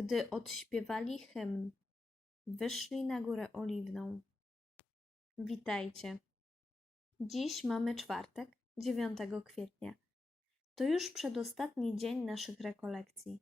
Gdy odśpiewali hymn, wyszli na górę oliwną. Witajcie. Dziś mamy czwartek, 9 kwietnia. To już przedostatni dzień naszych rekolekcji.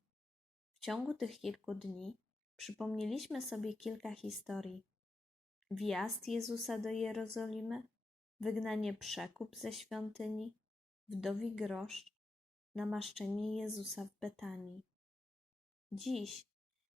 W ciągu tych kilku dni przypomnieliśmy sobie kilka historii. Wjazd Jezusa do Jerozolimy, wygnanie przekup ze świątyni, wdowi grosz, namaszczenie Jezusa w Betanii. Dziś,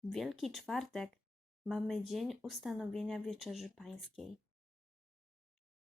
Wielki Czwartek, mamy dzień ustanowienia Wieczerzy Pańskiej.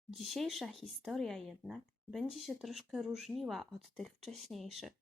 Dzisiejsza historia jednak będzie się troszkę różniła od tych wcześniejszych.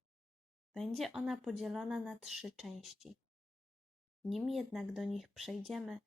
Będzie ona podzielona na trzy części. Nim jednak do nich przejdziemy,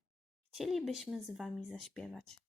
chcielibyśmy z Wami zaśpiewać.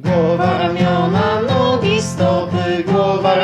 Głowa, ramiona, nogi, stopy,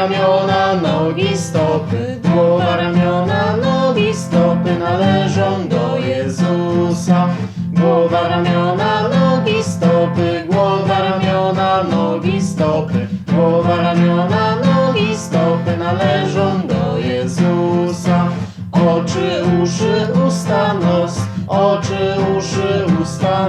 ramiona, nogi, stopy, głowa, ramiona, nogi, stopy należą do Jezusa. Głowa, ramiona, nogi, stopy, głowa, ramiona, nogi, stopy, głowa, ramiona, nogi, stopy należą do Jezusa. Oczy, uszy, usta, nos, oczy, uszy, usta,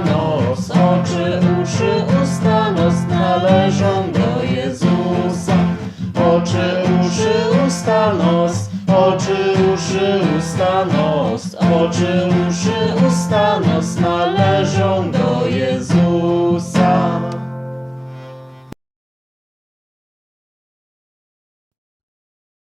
nos, oczy, uszy, usta, nos należą do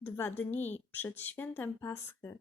Dwa dni przed świętem Paschy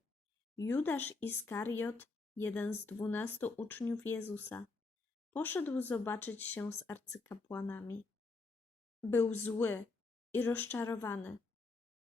Judasz Iskariot, jeden z dwunastu uczniów Jezusa, poszedł zobaczyć się z arcykapłanami. Był zły i rozczarowany.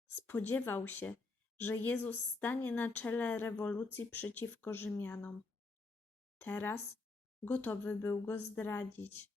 Spodziewał się, że Jezus stanie na czele rewolucji przeciwko Rzymianom. Teraz gotowy był go zdradzić.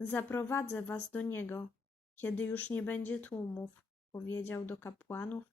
Zaprowadzę was do niego, kiedy już nie będzie tłumów, powiedział do kapłanów,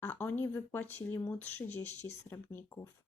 a oni wypłacili mu trzydzieści srebrników.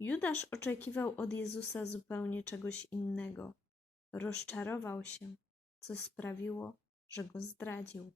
Judasz oczekiwał od Jezusa zupełnie czegoś innego. Rozczarował się, co sprawiło, że go zdradził.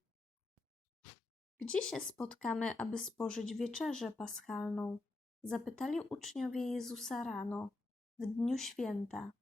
Gdzie się spotkamy, aby spożyć wieczerzę paschalną? Zapytali uczniowie Jezusa rano, w dniu święta.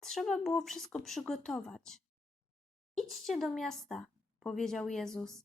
Trzeba było wszystko przygotować. Idźcie do miasta, powiedział Jezus.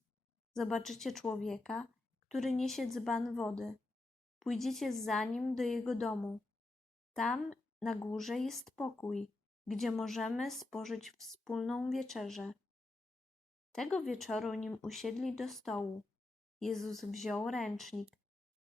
Zobaczycie człowieka, który niesie dzban wody. Pójdziecie za nim do jego domu. Tam na górze jest pokój, gdzie możemy spożyć wspólną wieczerzę. Tego wieczoru, nim usiedli do stołu, Jezus wziął ręcznik,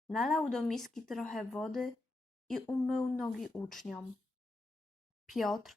nalał do miski trochę wody i umył nogi uczniom. Piotr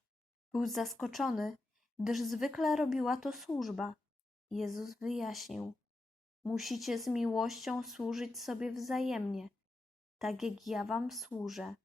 był zaskoczony, gdyż zwykle robiła to służba. Jezus wyjaśnił: Musicie z miłością służyć sobie wzajemnie, tak jak ja wam służę.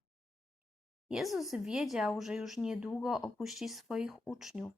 Jezus wiedział, że już niedługo opuści swoich uczniów.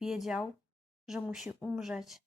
Wiedział, że musi umrzeć,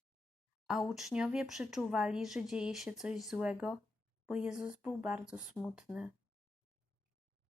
a uczniowie przeczuwali, że dzieje się coś złego, bo Jezus był bardzo smutny.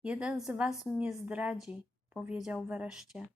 Jeden z was mnie zdradzi, powiedział wreszcie.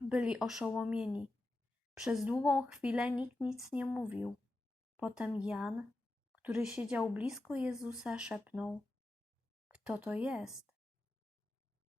Byli oszołomieni. Przez długą chwilę nikt nic nie mówił. Potem Jan, który siedział blisko Jezusa, szepnął: Kto to jest?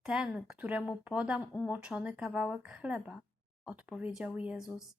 Ten, któremu podam umoczony kawałek chleba, odpowiedział Jezus.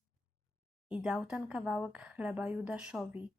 I dał ten kawałek chleba Judaszowi.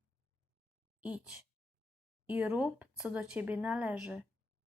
Idź i rób, co do ciebie należy,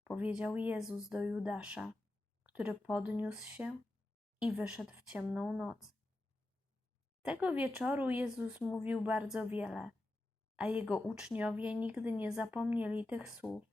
powiedział Jezus do Judasza, który podniósł się i wyszedł w ciemną noc. Tego wieczoru Jezus mówił bardzo wiele, a jego uczniowie nigdy nie zapomnieli tych słów.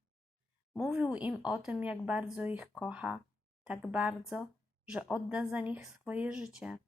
Mówił im o tym, jak bardzo ich kocha, tak bardzo, że odda za nich swoje życie.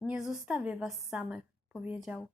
Nie zostawię was samych, powiedział.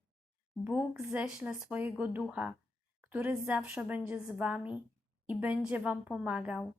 Bóg ześle swojego ducha, który zawsze będzie z wami i będzie wam pomagał.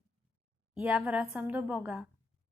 Ja wracam do Boga,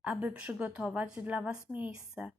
aby przygotować dla was miejsce.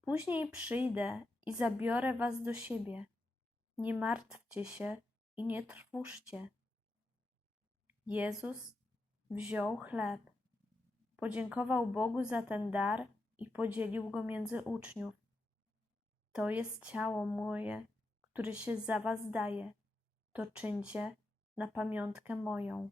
Później przyjdę i zabiorę was do siebie. Nie martwcie się i nie trwóżcie. Jezus wziął chleb, podziękował Bogu za ten dar i podzielił go między uczniów. to jest ciało moje, które się za was daje. To czyńcie na pamiątkę moją.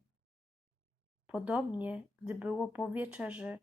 Podobnie, gdy było po wieczerzy,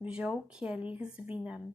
wziął kielich z winem,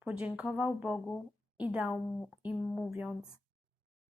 podziękował Bogu i dał im mówiąc: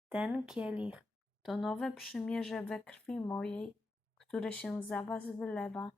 Ten kielich to nowe przymierze we krwi mojej, które się za was wylewa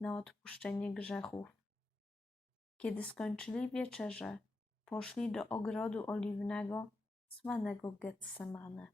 na odpuszczenie grzechów. Kiedy skończyli wieczerzę, poszli do ogrodu oliwnego zwanego Getsemane.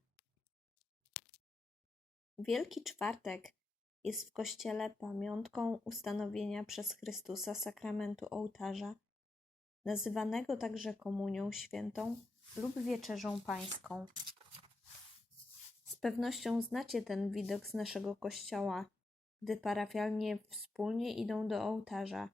Wielki Czwartek jest w Kościele pamiątką ustanowienia przez Chrystusa sakramentu ołtarza, nazywanego także Komunią Świętą lub Wieczerzą Pańską. Z pewnością znacie ten widok z naszego kościoła, gdy parafialnie wspólnie idą do ołtarza,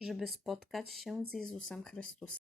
żeby spotkać się z Jezusem Chrystusem.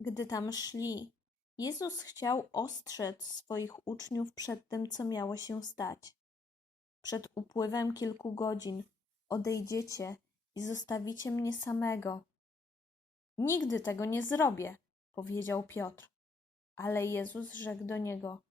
Gdy tam szli, Jezus chciał ostrzec swoich uczniów przed tym, co miało się stać. Przed upływem kilku godzin odejdziecie i zostawicie mnie samego. Nigdy tego nie zrobię, powiedział Piotr. Ale Jezus rzekł do niego: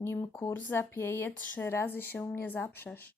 Nim kur zapieje, trzy razy się mnie zaprzesz.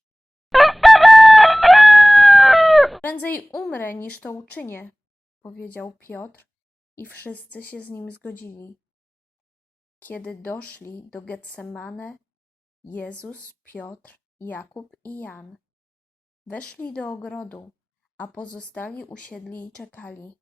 Prędzej umrę, niż to uczynię, powiedział Piotr i wszyscy się z nim zgodzili. Kiedy doszli do Getsemane, Jezus, Piotr, Jakub i Jan weszli do ogrodu, a pozostali usiedli i czekali.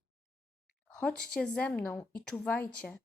Chodźcie ze mną i czuwajcie,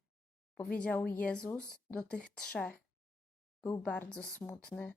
powiedział Jezus do tych trzech. Był bardzo smutny.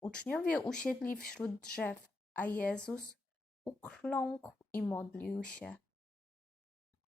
Uczniowie usiedli wśród drzew, a Jezus ukląkł i modlił się.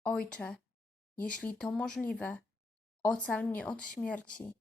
Ojcze, jeśli to możliwe, ocal mnie od śmierci,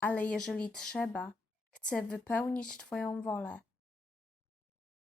ale jeżeli trzeba, chcę wypełnić Twoją wolę.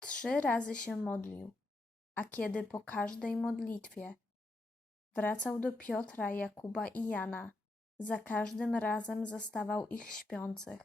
Trzy razy się modlił, a kiedy po każdej modlitwie wracał do Piotra, Jakuba i Jana, za każdym razem zastawał ich śpiących.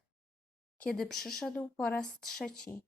Kiedy przyszedł po raz trzeci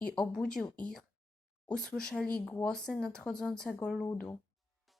i obudził ich, usłyszeli głosy nadchodzącego ludu,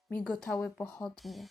migotały pochodnie.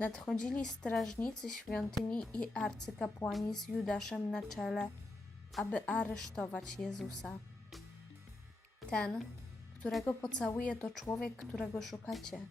Nadchodzili strażnicy świątyni i arcykapłani z Judaszem na czele, aby aresztować Jezusa. Ten, którego pocałuje, to człowiek, którego szukacie,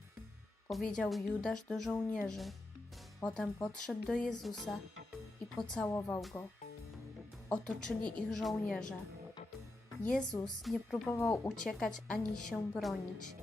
powiedział Judasz do żołnierzy. Potem podszedł do Jezusa i pocałował go. Otoczyli ich żołnierze. Jezus nie próbował uciekać ani się bronić,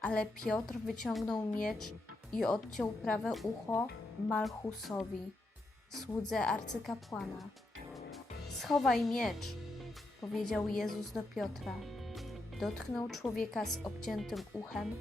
ale Piotr wyciągnął miecz i odciął prawe ucho Malchusowi, słudze arcykapłana. Schowaj miecz, powiedział Jezus do Piotra. Dotknął człowieka z obciętym uchem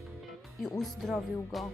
i uzdrowił go.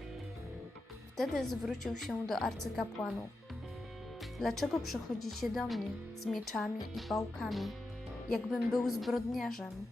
Wtedy zwrócił się do arcykapłanów. Dlaczego przychodzicie do mnie z mieczami i pałkami, jakbym był zbrodniarzem?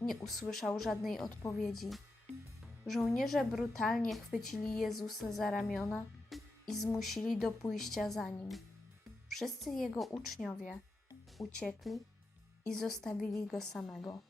Nie usłyszał żadnej odpowiedzi. Żołnierze brutalnie chwycili Jezusa za ramiona i zmusili do pójścia za nim. Wszyscy jego uczniowie uciekli i zostawili go samego.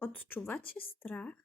Odczuwacie strach?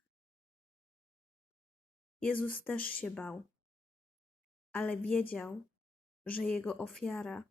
Jezus też się bał, ale wiedział, że jego ofiara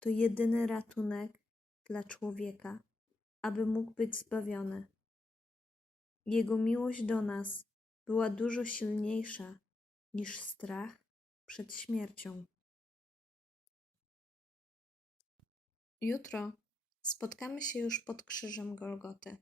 to jedyny ratunek dla człowieka, aby mógł być zbawiony. Jego miłość do nas była dużo silniejsza niż strach przed śmiercią. Jutro spotkamy się już pod krzyżem Golgoty.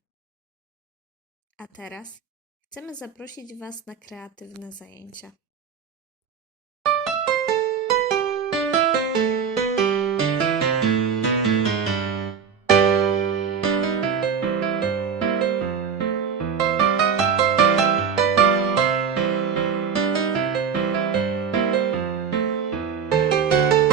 A teraz chcemy zaprosić Was na kreatywne zajęcia.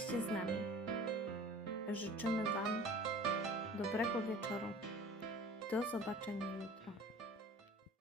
Byliście z nami. Życzymy Wam dobrego wieczoru. Do zobaczenia jutro.